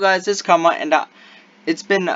guys, it's Karma, and uh, it's been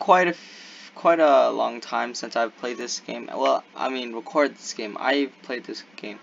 quite a quite a long time since I've played this game. Well, I mean, record this game. I've played this game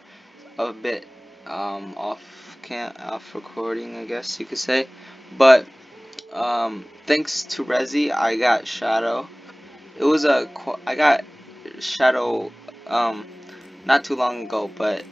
a bit um, off can off recording, I guess you could say. But um, thanks to Rezi, I got Shadow. It was a I got Shadow um, not too long ago, but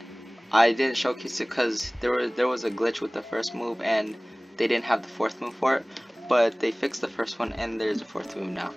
I didn't showcase it because there was there was a glitch with the first move and they didn't have the fourth move for it, but they fixed the first one and there's a fourth move now.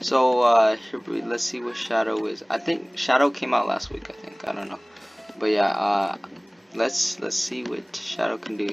So uh, we, let's see what Shadow is. I think Shadow came out last week. I think I don't know, but yeah. Uh, let's let's see what Shadow can do.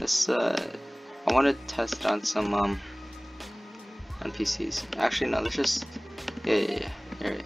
Let's. Uh, I want to test on some um on PCs. Actually, no. Let's just. Yeah, yeah, yeah. Alright.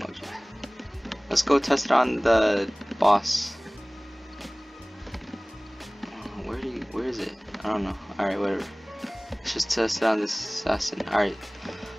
Okay. Let's go test it on the boss. Is it? I don't know. Alright, whatever. Let's just test out this assassin. Alright.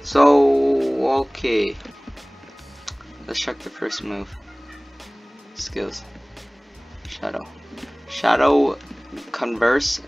So, okay. Let's check the first move. Skills. Shadow. Shadow converse,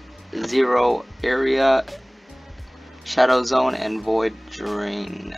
zero area, shadow zone, and void drain.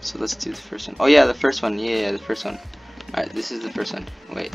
So let's do the first one. Oh yeah, the first one. Yeah, yeah the first one. Alright, this is the first one. Wait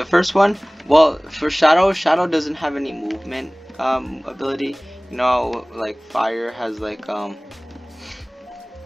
the first one, well, for Shadow, Shadow doesn't have any movement um, ability. You know, like fire has like um,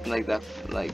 like that, like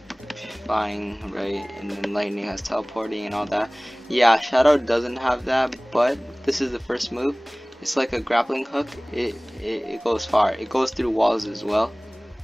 flying, right? And then lightning has teleporting and all that. Yeah, Shadow doesn't have that, but this is the first move. It's like a grappling hook. It it, it goes far. It goes through walls as well.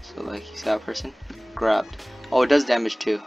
So like you see that person grabbed. Oh, it does damage too.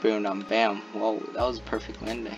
Bring him down. Bam. Whoa, that was a perfect landing.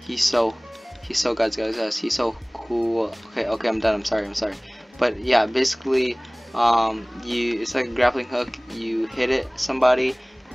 He's so, he's so guys, guys, guys. He's so cool. Okay, okay, I'm done. I'm sorry. I'm sorry. But yeah, basically, um, you it's like a grappling hook. You hit it somebody,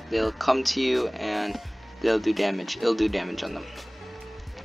they'll come to you and they'll do damage. It'll do damage on them.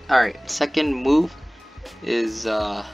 All right, second move is uh.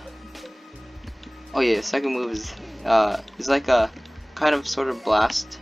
Oh yeah, second move is uh is like a kind of sort of blast.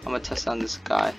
I'm gonna test on this guy.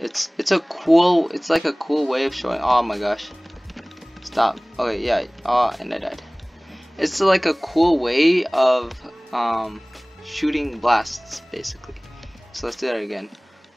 It's it's a cool it's like a cool way of showing oh my gosh. Stop. Okay, yeah. Oh and I died. It's like a cool way of um shooting blasts basically. So let's do that again.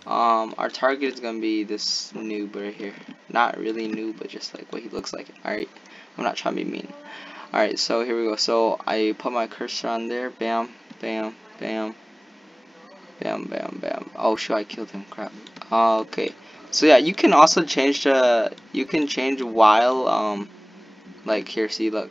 Um our target is gonna be this noob right here. Not really noob, but just like what he looks like. Alright. I'm not trying to be mean. Alright, so here we go. So I put my cursor on there, bam, bam, bam, Bam, bam, bam. Oh, shoot, I killed him. Crap. Uh, okay. So yeah, you can also change the, you can change while, um, like here, see, look,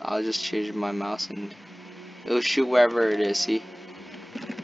I'll just change my mouse and it'll shoot wherever it is, see.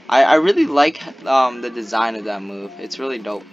I, I really like, um, the design of that move. It's really dope.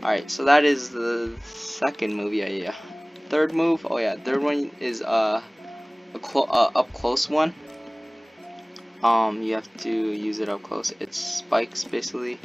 Alright, so that is the second move, yeah, yeah. Third move, oh yeah, third one is, uh, a clo uh, up close one um, you have to use it up close. It's spikes basically.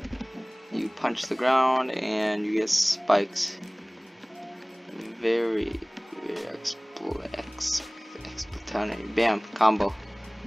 You punch the ground and you get spikes. Very, very expl ex explanatory. Bam, combo.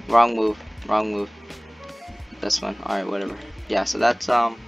Wrong move, wrong move. This one. Alright, whatever. Yeah, so that's um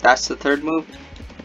that's the third move.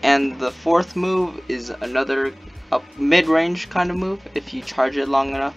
And the fourth move is another up mid-range kind of move if you charge it long enough.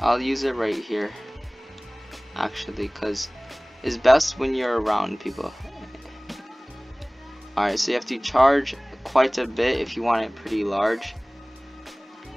I'll use it right here actually because it's best when you're around people. Alright so you have to charge quite a bit if you want it pretty large.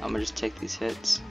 I'm gonna just take these hits.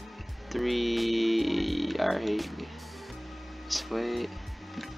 Three alright. Just wait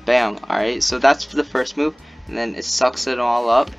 bam alright so that's for the first move. And then it sucks it all up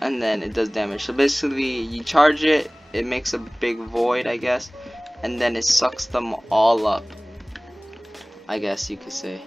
and then it does damage. So basically you charge it it makes a big void I guess and then it sucks them all up I guess you could say.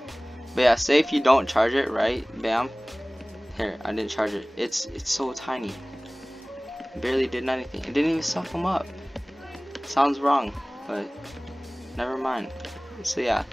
But yeah, say if you don't charge it, right? Bam. Here, I didn't charge it. It's it's so tiny. Barely did anything. It didn't even suck them up. Sounds wrong, but never mind. So yeah,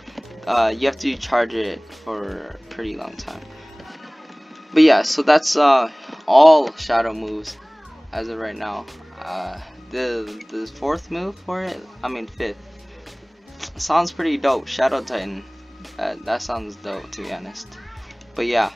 uh, you have to charge it for a pretty long time. But yeah, so that's uh, all shadow moves as of right now. Uh, the the fourth move for it, I mean fifth sounds pretty dope. Shadow Titan. Uh, that sounds dope to be honest. But yeah,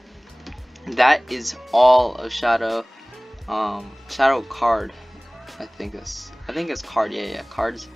that is all of Shadow. Um, Shadow card. I think it's. I think it's card. Yeah, yeah, cards.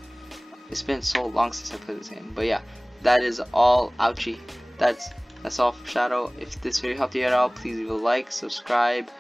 It's been so long since I played this game. But yeah, that is all. Ouchie. That's that's all for Shadow. If this video helped you at all, please leave a like, subscribe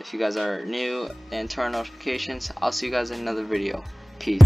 if you guys are new, and turn on notifications. I'll see you guys in another video. Peace.